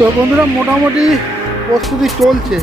তো বন্ধুরা, মোটামুটি প্রস্তুতি চলছে।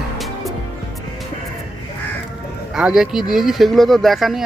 আগে কি দিয়েছি সেগুলো তো দেখানি,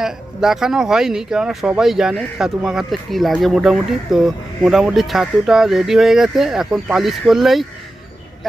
দেখানো হয়নি, কেননা সবাই জানে ছাতু মাখাতে কী লাগে মোটামুটি। তো মোটামুটি ছাতুটা রেডি হয়ে গেছে, এখন পালিশ করলেই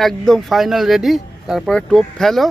একদম ফাইনাল রেডি তারপরে টোপ ফেলো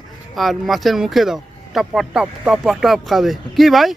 আর মাছের মুখে দাও। টপ টপ টপ টপ খাবে। কি ভাই?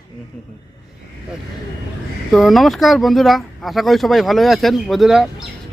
তো নমস্কার বন্ধুরা, আশা করি সবাই ভালোই আছেন। বন্ধুরা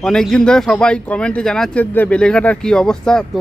অনেক দিন ধরে সবাই কমেন্টে জানাচ্ছে যে বেলেঘাটার কী অবস্থা তো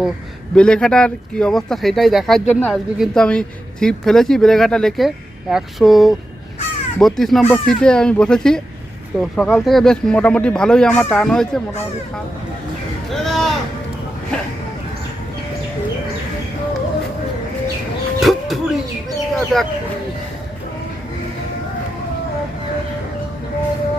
বেলেঘাটার কী অবস্থা সেটাই দেখার জন্য আজকে কিন্তু আমি ছিপ ফেলেছি বেলেঘাটা লেকে একশো বত্রিশ নম্বর সিটে আমি বসেছি তো সকাল থেকে বেশ মোটামুটি ভালোই আমার টান হয়েছে মোটামুটি খাল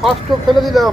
ফার্স্টও ফেলে দিলাম।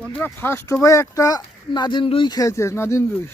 বন্ধুরা ফার্স্ট ওভারে একটা নাদিন রুই খেয়েছে নাদিন রুই।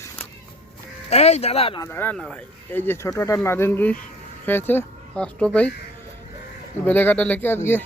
এই দাদা না দাদা না ভাই। এই যে ছোটটা নাদিন রুই খেয়েছে ফার্স্ট ওভারেই। বেলেঘাটা লেকে আজকে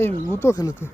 এই মুতো খেলো তো।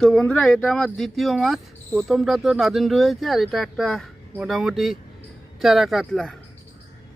তো বন্ধুরা এটা আমার দ্বিতীয় মাছ। প্রথমটা তো নাদিন রয়েছে আর এটা একটা মোটামুটি চারা কাতলা।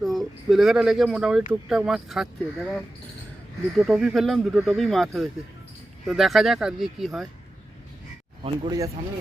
তো বেলেঘাটা লেগে মোটামুটি টুকটাক মাছ খাচ্ছে। দেখো দুটো টপি ফেললাম দুটো টপি মাছ হয়েছে। তো দেখা যাক আজকে কি হয়। অন করে যা সামনে।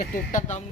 আমি কি দাম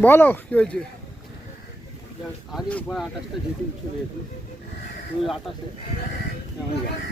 বলো কি হয়েছে? আগে উপর আকাশটা যেতে চলে যেত আমি গেলাম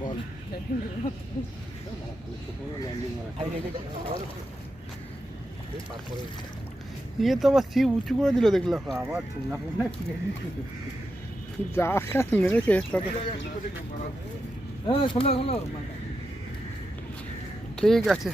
বল। ইয়ে তো আবার ছিপ উঁচু করে দিল দেখলাম আবার চুনা ফুনা কিনে যা খাস মেরেছে হ্যাঁ খোলো খোলো। ঠিক আছে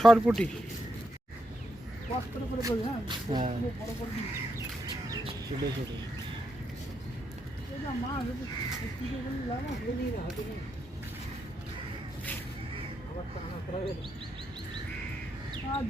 সরপুটি। হ্যাঁ।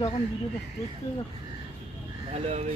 যখন ভিডিওটা করছে ভালো হবে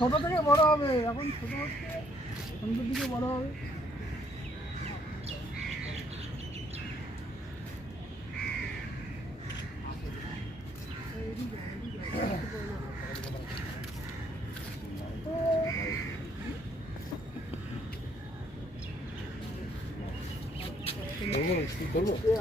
ছোট থেকে বড় হবে। এখন ছোট হচ্ছে, সন্ধ্যের দিকে বড় হবে।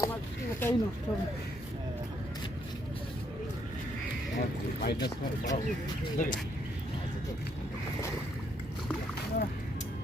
আমার এটাই নষ্ট হবে।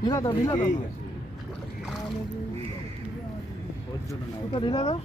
ঢিলা দাও ঢিলা দাও ওটা ঢিলা দাও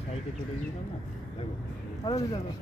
আরও ঢিলা দাও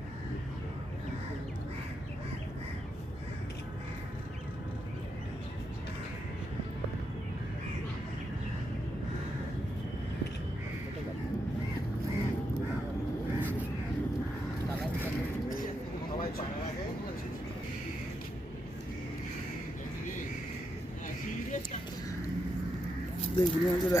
দেখুন বন্ধুরা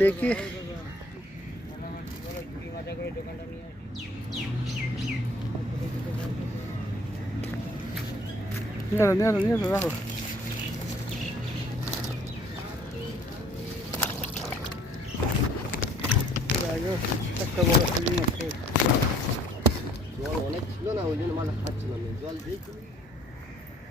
লেখে নিয়ে নিয়ে নিয়ে রাখো। একটা বড় আছে। জল অনেক ছিল না ওই জন্য মানে খাচ্ছিলাম। জল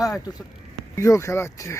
আয়, একটু কেউ খেলাচ্ছে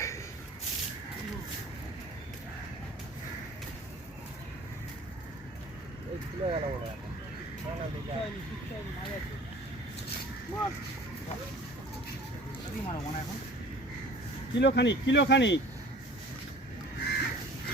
কিলো খানি কিলো খানি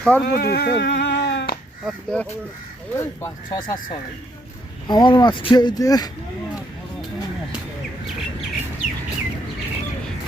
সর্বদি সর। আস্তে আস্তে ছ সাতশো হবে। আমার মাছ খেয়েছে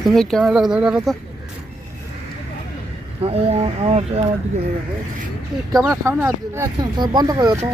তুমি ক্যামেরা ধরে রাখো তো। হ্যাঁ, আমার তুমি বন্ধ করে দাও না।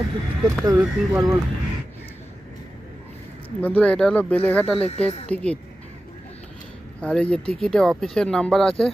বন্ধুরা এটা হলো বেলেঘাটা লেকের টিকিট। আর এই যে টিকিটে অফিসের নাম্বার আছে।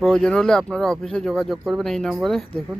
প্রয়োজন হলে আপনারা অফিসে যোগাযোগ করবেন এই নম্বরে দেখুন।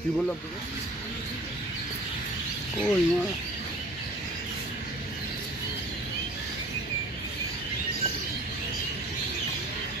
কি বললাম ওই mano.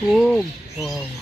ও বাবা।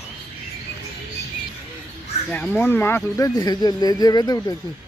এমন মাছ উঠেছে? যে লেজে বেঁধে উঠেছে।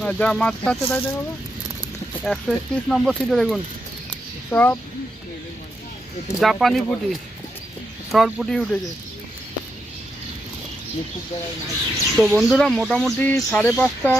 না, যা মাছ খাচ্ছে তাই দেখাবো। একশো একত্রিশ নম্বর সিটে দেখুন। সব জাপানি পুটি সর পুটি উঠেছে। তো বন্ধুরা, মোটামুটি সাড়ে পাঁচটা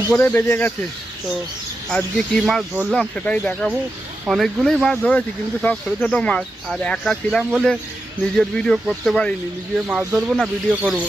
উপরে বেজে গেছে। তো আজকে কি মাছ ধরলাম সেটাই দেখাবো। অনেকগুলোই মাছ ধরেছি, কিন্তু সব ছোটো ছোটো মাছ। আর একা ছিলাম বলে নিজের ভিডিও করতে পারিনি। নিজে মাছ ধরবো না ভিডিও করব।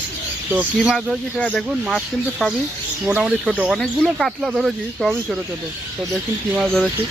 তো কি মাছ ধরেছি সেটা দেখুন, মাছ কিন্তু সবই মোটামুটি ছোট। অনেকগুলো কাতলা ধরেছি, সবই ছোটো ছোটো। তো দেখুন কী মাছ ধরেছি।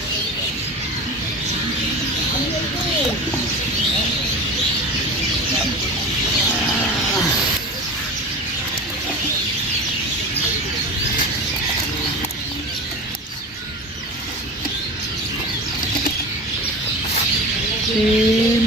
তিন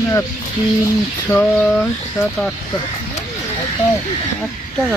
তিন, ছয়, সাত আটটা আটটা। কেন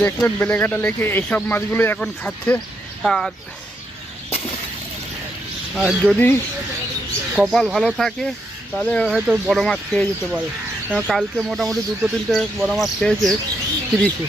দেখবেন বেলেঘাটা লেকে এইসব মাছগুলোই এখন খাচ্ছে। আর আর যদি কপাল ভালো থাকে তাহলে হয়তো বড় মাছ খেয়ে যেতে পারে। কালকে মোটামুটি দুটো তিনটে বড় মাছ খেয়েছে তিরিশে।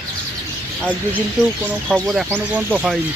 আজকে কিন্তু কোনো খবর এখনও পর্যন্ত হয়নি।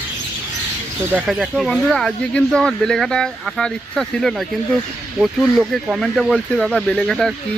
তো দেখা যাক তো বন্ধুরা আজকে কিন্তু আমার বেলেঘাটায় আসার ইচ্ছা ছিল না কিন্তু প্রচুর লোকে কমেন্টে বলছে দাদা বেলেঘাটার কি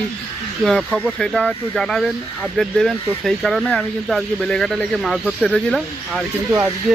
খবর সেটা একটু জানাবেন আপডেট দেবেন। তো সেই কারণে আমি কিন্তু আজকে বেলেঘাটা লেগে মাছ ধরতে এসেছিলাম। আর কিন্তু আজকে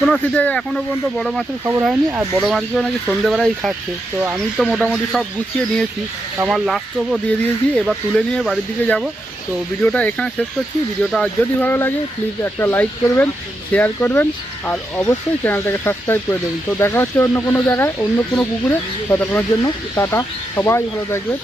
কোনো শীতে এখনও পর্যন্ত বড় মাছের খবর হয়নি, আর বড় মাছগুলো নাকি সন্ধেবেলায় খাচ্ছে। তো আমি তো মোটামুটি সব গুছিয়ে নিয়েছি, আমার লাস্ট টপও দিয়ে দিয়েছি, এবার তুলে নিয়ে বাড়ির দিকে যাব। তো ভিডিওটা এখানে শেষ করছি। ভিডিওটা যদি ভালো লাগে প্লিজ একটা লাইক করবেন শেয়ার করবেন, আর অবশ্যই চ্যানেলটাকে সাবস্ক্রাইব করে দেবেন। তো দেখা হচ্ছে অন্য কোনো জায়গায়, অন্য কোনো পুকুরে। ততক্ষণের জন্য টাটা, সবাই ভালো থাকবেন।